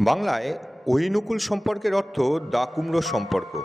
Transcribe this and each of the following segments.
বাংলায় অহিনুকুল সম্পর্কের অর্থ দা কুমড়ো সম্পর্ক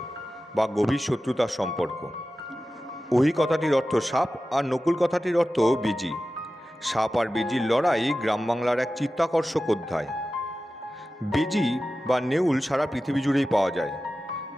বা গভীর শত্রুতার সম্পর্ক। ওহি কথাটির অর্থ সাপ আর নকুল কথাটির অর্থ বিজি। সাপ আর বিজির লড়াই গ্রাম বাংলার এক চিত্তাকর্ষক অধ্যায়। বেজি বা নেউল সারা পৃথিবী জুড়েই পাওয়া যায়।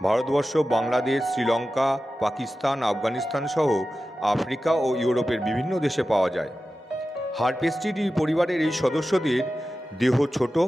ভারতবর্ষ, বাংলাদেশ, শ্রীলঙ্কা, পাকিস্তান, আফগানিস্তান সহ আফ্রিকা ও ইউরোপের বিভিন্ন দেশে পাওয়া যায়। হারপেস্টিডি পরিবারের এই সদস্যদের দেহ ছোট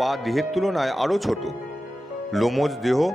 পা দেহের তুলনায় আরও ছোট। লোমজ দেহ,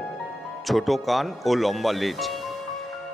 ছোট কান ও লম্বা লেজ।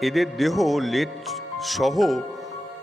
এদের দেহ লেজ সহ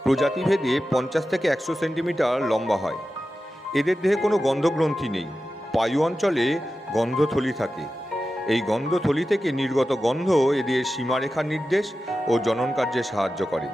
প্রজাতিভেদে পঞ্চাশ থেকে একশো সেন্টিমিটার লম্বা হয়। এদের দেহে কোনো গন্ধগ্রন্থি নেই। পায়ু অঞ্চলে গন্ধথলি থাকে। এই গন্ধথলি থেকে নির্গত গন্ধ এদের সীমারেখার নির্দেশ ও জনন কার্যে সাহায্য করে।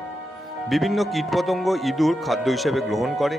বিভিন্ন কীটপতঙ্গ ইঁদুর খাদ্য হিসেবে গ্রহণ করে।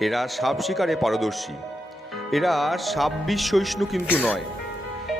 এরা সাপ শিকারে পারদর্শী। এরা সাপ বিষ সহিষ্ণু কিন্তু নয়।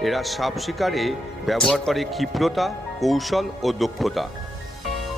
এরা সাপ শিকারে ব্যবহার করে ক্ষিপ্রতা, কৌশল ও দক্ষতা।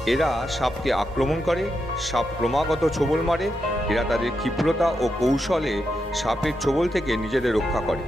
এরা সাপকে আক্রমণ করে, সাপ ক্রমাগত ছোবল মারে, এরা তাদের ক্ষিপ্রতা ও কৌশলে সাপের ছোবল থেকে নিজেদের রক্ষা করে।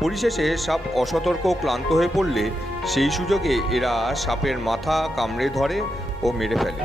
পরিশেষে সাপ অসতর্ক ক্লান্ত হয়ে পড়লে সেই সুযোগে এরা সাপের মাথা কামড়ে ধরে ও মেরে ফেলে।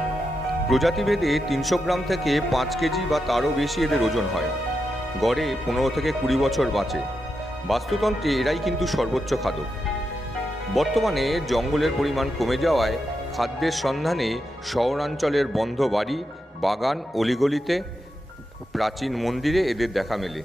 প্রজাতিভেদে তিনশো গ্রাম থেকে পাঁচ কেজি বা তারও বেশি এদের ওজন হয়। গড়ে পনেরো থেকে কুড়ি বছর বাঁচে। বাস্তুতন্ত্রে এরাই কিন্তু সর্বোচ্চ খাদক। বর্তমানে জঙ্গলের পরিমাণ কমে যাওয়ায় খাদ্যের সন্ধানে শহরাঞ্চলের বন্ধ বাড়ি, বাগান, অলিগলিতে, প্রাচীন মন্দিরে এদের দেখা মেলে।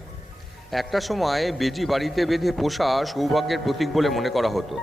একটা সময় বেজি বাড়িতে বেঁধে পোষা সৌভাগ্যের প্রতীক বলে মনে করা হতো।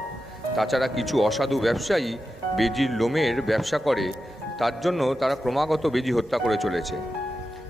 তাছাড়া কিছু অসাধু ব্যবসায়ী বেজির লোমের ব্যবসা করে, তার জন্য তারা ক্রমাগত বেজি হত্যা করে চলেছে।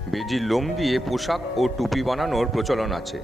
বেজির লোম দিয়ে পোশাক ও টুপি বানানোর প্রচলন আছে।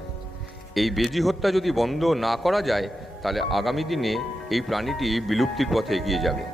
এই বেজি হত্যা যদি বন্ধ না করা যায়, তাহলে আগামী দিনে এই প্রাণীটি বিলুপ্তির পথে এগিয়ে যাবে।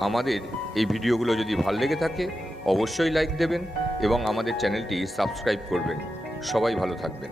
আমাদের এই ভিডিওগুলো যদি ভালো লেগে থাকে, অবশ্যই লাইক দেবেন এবং আমাদের চ্যানেলটি সাবস্ক্রাইব করবেন। সবাই ভালো থাকবেন।